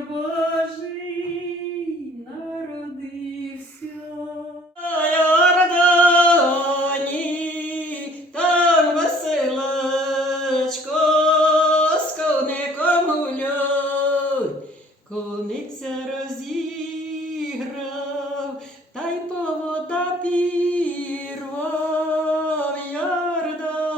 your blood.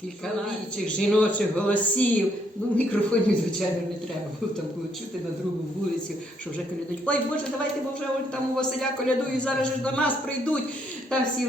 Кілька чоловічих, жіночих голосів. Ну, мікрофонів, звичайно, не треба було там було чути на другу вулицю, що вже колядують. Ой, Боже, давайте, бо вже там у Василя колядують, зараз же до нас прийдуть. Там всі.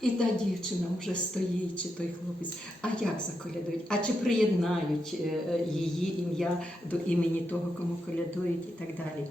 І та дівчина вже стоїть, чи той хлопець. А як заколядують? А чи приєднають е, е, її ім'я до імені того, кому колядують і так далі.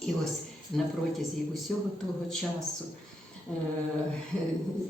І ось на протязі усього того часу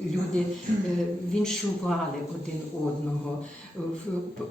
люди е, віншували один одного,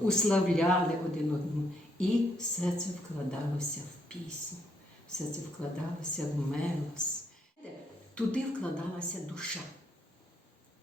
уславляли один одного. І все це вкладалося в пісню, все це вкладалося в мелос. Туди вкладалася душа.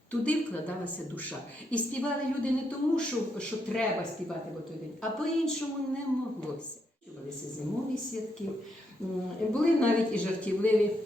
Туди вкладалася душа. І співали люди не тому, що, що треба співати в той день, а по-іншому не моглося. Чувалися зимові святки. Були навіть і жартівливі.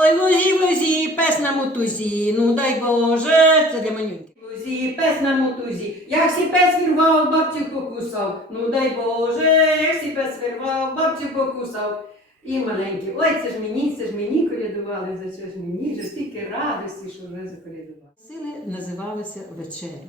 Ой, возі, возі, пес на мотузі, ну дай Боже, це для манюньки. Возі, пес на мотузі, як сі пес вирвав, бабцю покусав. Ну дай Боже, як сі пес вирвав, бабцю покусав. І маленькі, ой, це ж мені, це ж мені колядували, за що ж мені, вже стільки радості, що вже заколядували. Сили називалися вечері.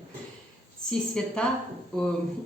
Ці свята о,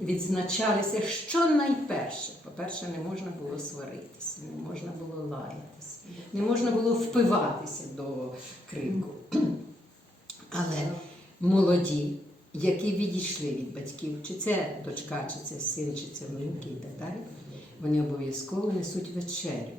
відзначалися щонайперше. По-перше, не можна було сваритися, не можна було лаятися, не можна було впиватися до крику. Але молоді, які відійшли від батьків, чи це дочка, чи це син, чи це внуки і так далі, вони обов'язково несуть вечерю.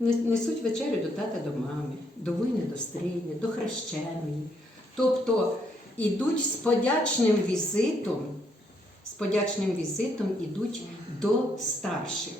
Несуть вечерю до тата, до мами, до вини, до стрійни, до хрещеної. Тобто ідуть з подячним візитом, з подячним візитом ідуть до старших.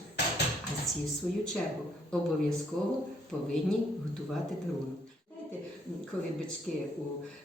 А ці, в свою чергу, обов'язково повинні готувати дарунок. Знаєте, коли батьки у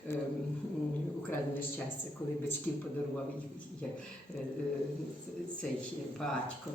ем, украдене щастя, коли батьків подарував їх- е, е, цей батько,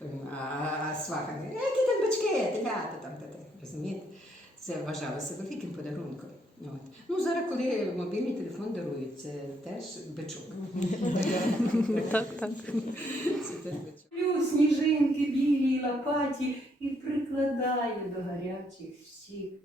ем, а, сваха які там батьки, телята там, та, та. розумієте? Це вважалося великим подарунком. От. Ну, зараз, коли мобільний телефон дарують, це теж бичок. Так, так. Це теж бичок. Плюс сніжинки білі лопаті і прикладаю до гарячих щік.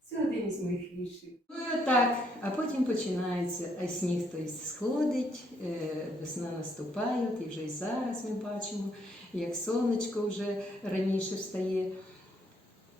Це один із моїх віршів. Ну, так, а потім починається, а сніг той сходить, е, весна наступає, і вже і зараз ми бачимо, як сонечко вже раніше встає.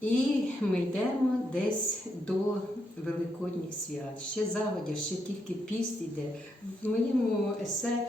І ми йдемо десь до Великодніх свят. Ще загодя, ще тільки піст йде. В моєму есе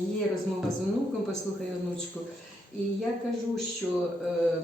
є розмова з онуком, послухай онучку. І я кажу, що е, е,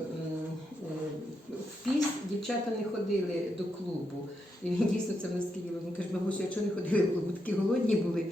в піст дівчата не ходили до клубу. І він дійсно це в нас Києві. Він каже, бабусю, а чого не ходили в клуб? Такі голодні були.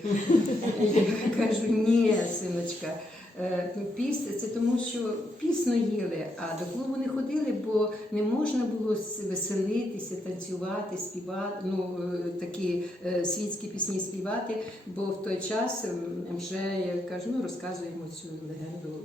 Я кажу, ні, синочка. Е, Піст це тому, що пісно їли, а до клубу не ходили, бо не можна було веселитися, танцювати, співати, ну е, такі е, світські пісні співати, бо в той час ем, вже я кажу, ну розказуємо цю легенду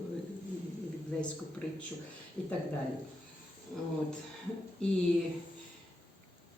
біблейську притчу і так далі. От. І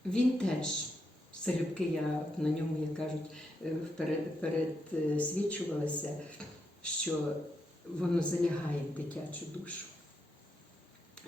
він теж. Залюбки я на ньому, як кажуть, вперед, передсвідчувалася, що воно залягає в дитячу душу.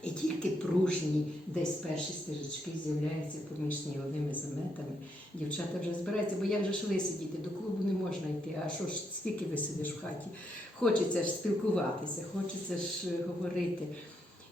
І тільки пружні десь перші стежечки з'являються поміж сніговими заметами. Дівчата вже збираються, бо як же ж висидіти? До клубу не можна йти. А що ж скільки ви сидиш в хаті? Хочеться ж спілкуватися, хочеться ж е, говорити.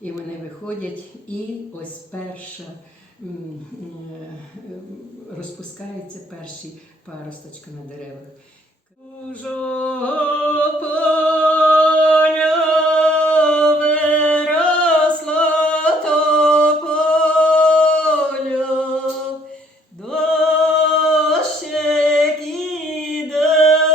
І вони виходять, і ось перша е, розпускаються перші паросточки на деревах.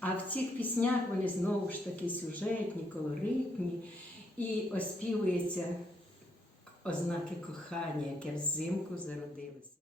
А в цих піснях вони знову ж таки сюжетні, колоритні і оспівуються ознаки кохання, яке взимку зародилося.